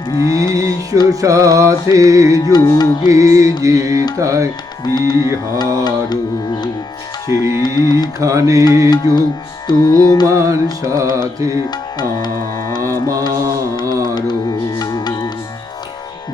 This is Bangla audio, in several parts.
বিশ্ব সাথে যোগে যেতায় বিহার, সেইখানে যোগ তোমার সাথে আমারও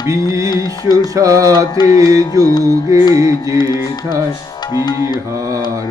বিশ্ব সাথে যোগে যেথায় বিহার,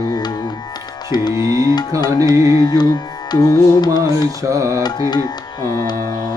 সেইখানে যোগ তোমার সাথে আমার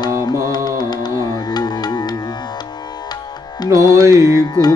নয় কো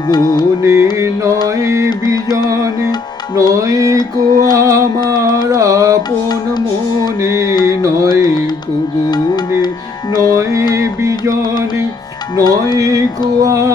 নয় বিজনে, নয় কো আমার আপন মনে, নয় কো বনে নয় বিজনে, নয় কো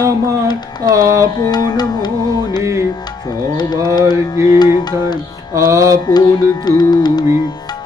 আমার আপন মনে। সবার যেথায় আপন তুমি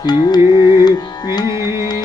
কে, প্রিয়?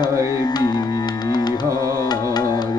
যেথায় বিহার।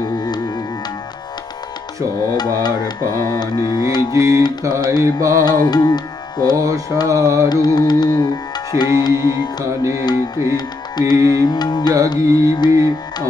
সবার পানে যেথায় বাহু পসারো সেইখানেতে প্রেম জাগিবে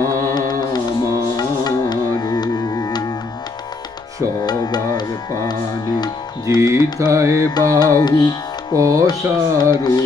আমারও সবার পানে যেথায় বাহু পসারো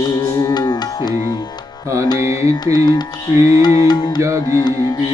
সেইখানেতে প্রেম জাগিবে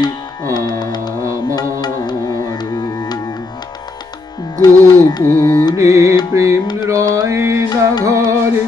আমারও। গোপনে প্রেম রয় না ঘরে,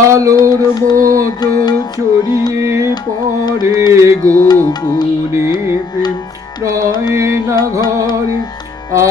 আলোর মতো ছড়িয়ে পড়ে। গোপনে প্রেম রয় না ঘরে,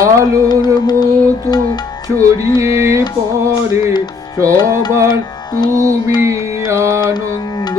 আলোর মতো ছড়িয়ে পড়ে। সবার তুমি আনন্দ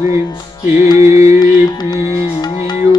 দিন হে প্রিয়।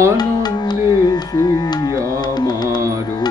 আনন্দে সেই আমারও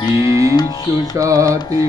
বিশ্ব সাথে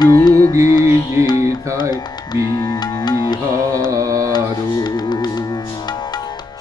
যোগে যেথায় বিহার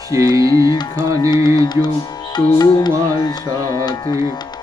সেইখানে যোগ তোমার সাথে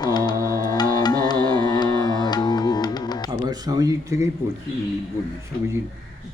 আমারও স্বামীজির থেকেই পড়ছি বলি স্বামীজির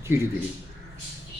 চিঠি থেকে।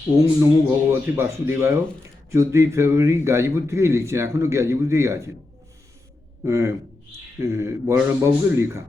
ওম নমো ভগবতে বাসুদেবায় চোদ্দোই ফেব্রুয়ারি গাজীপুর থেকেই লিখছেন এখনও গাজীপুরতেই আছেন। আহ, আহ, বলরামবাবুকে লেখা।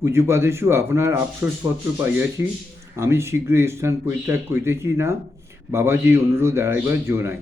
পূজ্যপাদেশু আপনার আফসোসপত্র পাইয়াছি আমি শীঘ্র স্থান পরিত্যাগ করিতেছি না। বাবাজির অনুরোধ এড়াইবার জো নাই।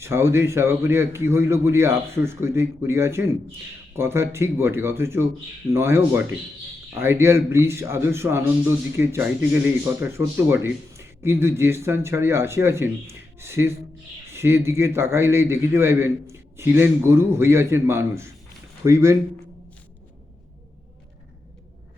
সাউদের সেবা করিয়া কী হইল বলিয়া আফসোস করিতে করিয়াছেন? কথা ঠিক বটে অথচ নহেও বটে। আইডিয়াল ব্লিস আদর্শ আনন্দ দিকে চাইতে গেলে এই কথা সত্য বটে। কিন্তু যে স্থান ছাড়িয়া আসিয়াছেন সে সে দিকে তাকাইলেই দেখিতে পাইবেন, ছিলেন গরু হইয়াছেন মানুষ। হইবেন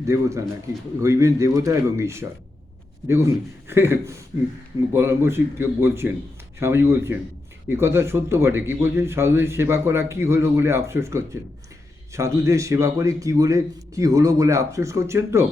দেবতা নাকি? হইবেন দেবতা এবং ঈশ্বর। দেখুন বলবশী বলছেন, স্বামীজি বলছেন, এ কথা সত্য বটে। কি বলছেন? সাধুদের সেবা করা কি হইল বলে আফসোস করছেন? সাধুদের সেবা করে কি বলে, কি হলো বলে আফসোস করছেন তো?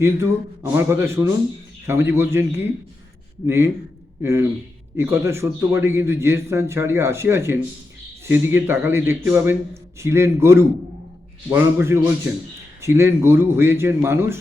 কিন্তু আমার কথা শুনুন, স্বামীজি বলছেন কি এ কথা সত্য বটে, কিন্তু যে স্থান ছাড়িয়ে আসিয়াছেন, সেদিকে তাকালে দেখতে পাবেন ছিলেন গরু। বর্ণপ্রসিক বলছেন, ছিলেন গরু, হয়েছেন মানুষ,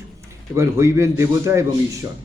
এবার হইবেন দেবতা এবং ঈশ্বর।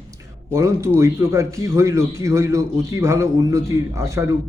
পরন্তু ওই প্রকার কি হইল কি হইল, অতি ভালো উন্নতির আশারূপ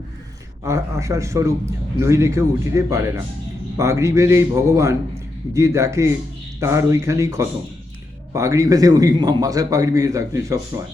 আশার স্বরূপ নইলে কেউ উঠিতে পারে না। পাগড়ি বেঁধেই ভগবান যে দেখে তার ওইখানেই খতম। পাগড়ি বেঁধে মা- মাথায় পাগড়ি বেঁধে থাকতেন সবসময়।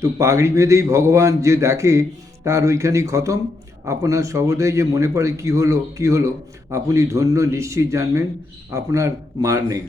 তো পাগড়ি বেঁধেই ভগবান যে দেখে তার ওইখানেই খতম। আপনার সর্বদাই যে মনে পড়ে কি হলো কি হলো, আপনি ধন্য নিশ্চিত জানবেন, আপনার মার নেই।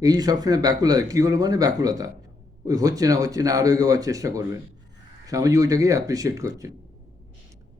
এই সবসময় ব্যাকুলতা, কী হলো মানে ব্যাকুলতা। ওই হচ্ছে না হচ্ছে না, আরও এগোবার চেষ্টা করবেন। স্বামীজি ওইটাকেই অ্যাপ্রিসিয়েট করছেন।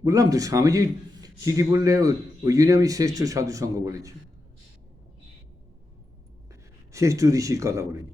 বললাম তো, স্বামীজির চিঠি বললে ওই- জন্য আমি শ্রেষ্ঠ সাধু সঙ্গ বলেছি। শ্রেষ্ঠ ঋষির কথা বলেছি।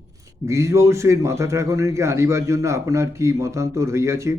গিরিশবাবুর সহিত মাথা ঠাকুরকে আনিবার জন্য আপনার কি মতান্তর হইয়াছে?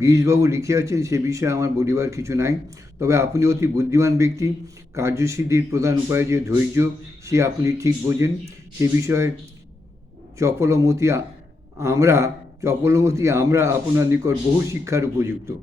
গিরিশবাবু লিখিয়াছেন, সে বিষয়ে আমার বলিবার কিছু নাই। তবে আপনি অতি বুদ্ধিমান ব্যক্তি। কার্যসিদ্ধির প্রধান উপায় যে ধৈর্য, সে আপনি ঠিক বোঝেন। সে বিষয়ে চপলমতি আমরা চপলমতি আমরা আপনার নিকট বহু শিক্ষার উপযুক্ত।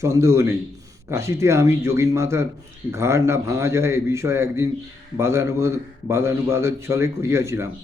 সন্দেহ নেই। কাশিতে আমি যোগিন মাতার ঘাড় না ভাঙা যায় এ বিষয়ে একদিন বাদানুবাদ বাদানুবাদের ছলে করিয়াছিলাম।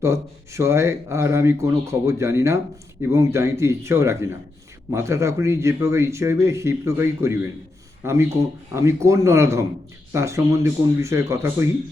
তৎসহায় আর আমি কোনো খবর জানি না এবং জানিতে ইচ্ছাও রাখি না। মাতা ঠাকুরই যে প্রকার ইচ্ছা হইবে সেই প্রকারই করিবেন। আমি আমি কোন নরাধম? তার সম্বন্ধে কোন বিষয়ে কথা কহি?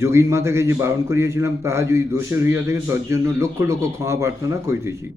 যোগিন মাতাকে যে বারণ করিয়াছিলাম, তাহা যদি দোষের হইয়া থাকে তার জন্য লক্ষ লক্ষ ক্ষমা প্রার্থনা করিতেছি।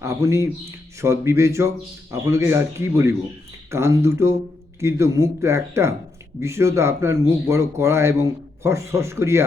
আপনি সদ্বিবেচক, আপনাকে আর কি বলিব? কান দুটো কিন্তু মুখ তো একটা। বিশেষত আপনার মুখ বড় কড়া এবং ফস ফস করিয়া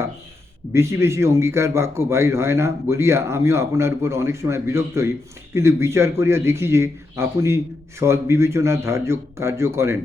বেশি বেশি অঙ্গীকার বাক্য বাহির হয় না বলিয়া আমিও আপনার উপর অনেক সময় বিরক্ত হই। কিন্তু বিচার করিয়া দেখি যে আপনি সৎ বিবেচনার ধার্য কার্য করেন।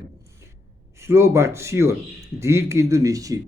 স্লো বাট শিওর, ধীর কিন্তু নিশ্চিত।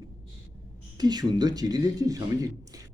কি সুন্দর চিঠি দেখছি স্বামীজি।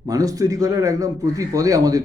মানুষ তৈরি করার একদম প্রতি পদে আমাদের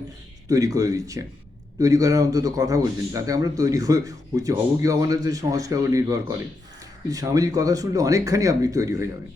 তৈরি করে দিচ্ছেন। তৈরি করার অন্তত কথা বলছেন, তাতে আমরা তৈরি হচ্ছে হব কি হব না নির্ভর করে। কিন্তু স্বামীজির কথা শুনলে অনেকখানি আপনি তৈরি হয়ে যাবেন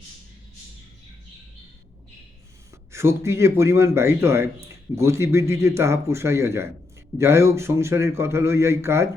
শক্তি যে পরিমাণ ব্যয়িত হয় গতিবৃদ্ধিতে তাহা পোষাইয়া যায়। যাই হোক, সংসারের কথা লইয়াই কাজ,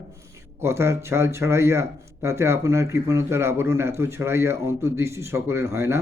কথার ছাল ছাড়াইয়া তাতে আপনার কৃপণতার আবরণ এত ছাড়াইয়া অন্তর্দৃষ্টি সকলের হয় না।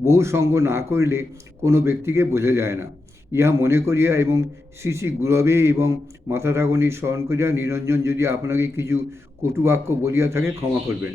বহু সঙ্গ না করিলে কোনো ব্যক্তিকে বোঝা যায় না। ইহা মনে করিয়া এবং শ্রী শ্রী গুরবে এবং মাথা ঠাকুরনি স্মরণ করিয়া নিরঞ্জন যদি আপনাকে কিছু কটুবাক্য বলিয়া থাকে, ক্ষমা করবেন।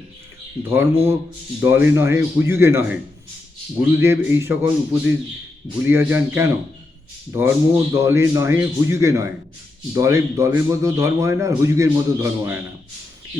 ধর্ম দলে নহে, হুজুগে নহে। গুরুদেব এই সকল উপদেশ ভুলিয়া যান কেন? ধর্ম দলে নহে, হুজুগে নয় দলের দলের মতো ধর্ম হয় না আর হুজুগের মতো ধর্ম হয় না।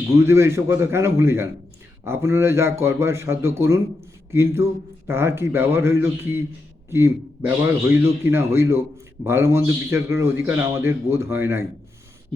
গুরুদেব এইসব কথা কেন ভুলে যান? আপনারা যা করবার সাধ্য করুন, কিন্তু তাহার কি ব্যবহার হইল কি কি ব্যবহার হইল কি না হইল, ভালো মন্দ বিচার করার অধিকার আমাদের বোধ হয় নাই।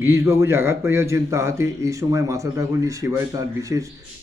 গিরিশবাবু যে আঘাত পাইয়াছেন, তাহাতে এই সময় মাথা ঠাকুরনির সেবায় তার বিশেষ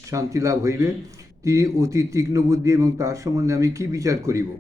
শান্তি লাভ হইবে। তিনি অতি তীক্ষ্ণ বুদ্ধি এবং তার সম্বন্ধে আমি কি বিচার করিব?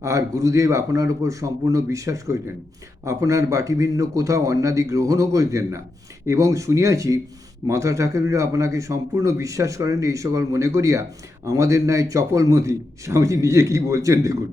আর গুরুদেব আপনার উপর সম্পূর্ণ বিশ্বাস করিতেন। আপনার বাটি ভিন্ন কোথাও অন্যাদি গ্রহণও করিতেন না। এবং শুনিয়াছি মাথা ঠাকুররা আপনাকে সম্পূর্ণ বিশ্বাস করেন, এই সকল মনে করিয়া আমাদের ন্যায় চপলমতি। স্বামীজি নিজে কি বলছেন দেখুন।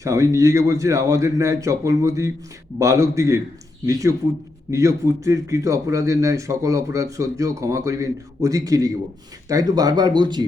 স্বামী নিজেকে বলছেন, আমাদের ন্যায় চপলমতি বালকদিগের নিজ পুত- নিজ পুত্রের কৃত অপরাধের ন্যায় সকল অপরাধ সহ্য ক্ষমা করিবেন, অধিক কি লিখব? তাই তো বারবার বলছি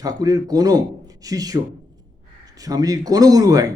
ঠাকুরের কোনো শিষ্য, স্বামীজির কোনো গুরু ভাই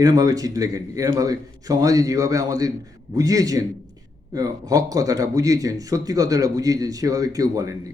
এরমভাবে চিঠ লেখেনি এরমভাবে সমাজে যেভাবে আমাদের বুঝিয়েছেন হক কথাটা বুঝিয়েছেন, সত্যি কথাটা বুঝিয়েছেন, সেভাবে কেউ বলেননি।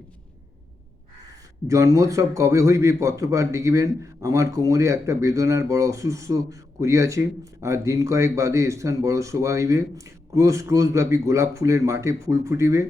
জন্মোৎসব কবে হইবে পত্রপাঠ লিখিবেন? আমার কোমরে একটা বেদনার বড় অসুস্থ করিয়াছে আর দিন কয়েক বাদে স্থান বড় শোভা হইবে। ক্রোশ ক্রোশব্যাপী গোলাপ ফুলের মাঠে ফুল ফুটিবে।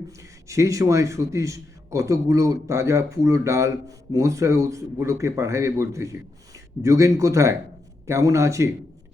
সেই সময় সতীশ কতকগুলো তাজা ফুল ও ডাল মহোৎসবে উপলক্ষে পাঠাইবে বলতেছে। যোগেন কোথায়? কেমন আছে?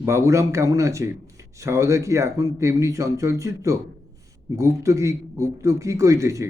বাবুরাম কেমন আছে? সারদা কি এখন তেমনি চঞ্চল চিত্ত? গুপ্ত কি গুপ্ত কি করিতেছে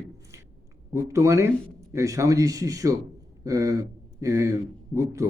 গুপ্ত মানে? স্বামীজির শিষ্য গুপ্ত।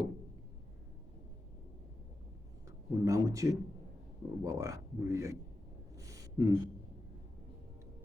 ওর নাম হচ্ছে বাবা, ভুলে যাই।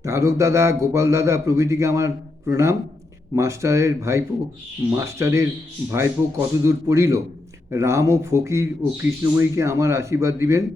তারক দাদা, গোপাল দাদা প্রভৃতিকে আমার প্রণাম। মাস্টারের ভাইপো মাস্টারের ভাইপো কতদূর পড়িল? রাম ও ফকির ও কৃষ্ণময়ীকে আমার আশীর্বাদ দিবেন।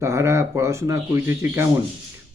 তাহারা পড়াশোনা করিতেছে কেমন?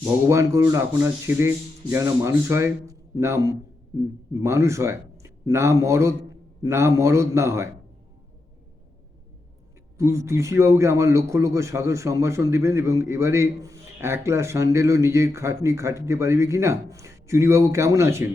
ভগবান করুন আপনার ছেলে যেন মানুষ হয়, না মানুষ হয়, না মরদ না মরদ না হয়। তুল- তুলসীবাবুকে আমার লক্ষ লক্ষ সাদর সম্ভাষণ দিবেন এবং এবারে একলা সান্ডেলও নিজের খাটনি খাটিতে পারিবে কি না চুনিবাবু কেমন আছেন?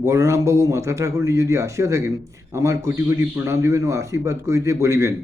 বলরামবাবু মাথা ঠাকুরনি যদি আসিয়া থাকেন, আমার কোটি কোটি প্রণাম দিবেন ও আশীর্বাদ করিতে বলিবেন।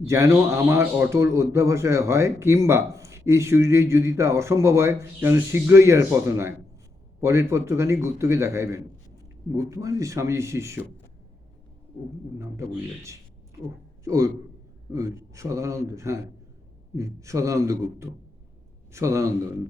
যেন আমার অটল অধ্যাবসায় হয় কিংবা এই শরীরে যদি তা অসম্ভব হয়, যেন শীঘ্রই আর পতন হয় পরের পত্রখানি গুপ্তকে দেখাইবেন। গুপ্ত মানে স্বামীজির শিষ্য। ও নামটা বলে যাচ্ছি। ও সদানন্দ হ্যাঁ সদানন্দ গুপ্ত। falando,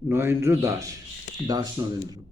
não é entrou Dash. Dash não é entrou.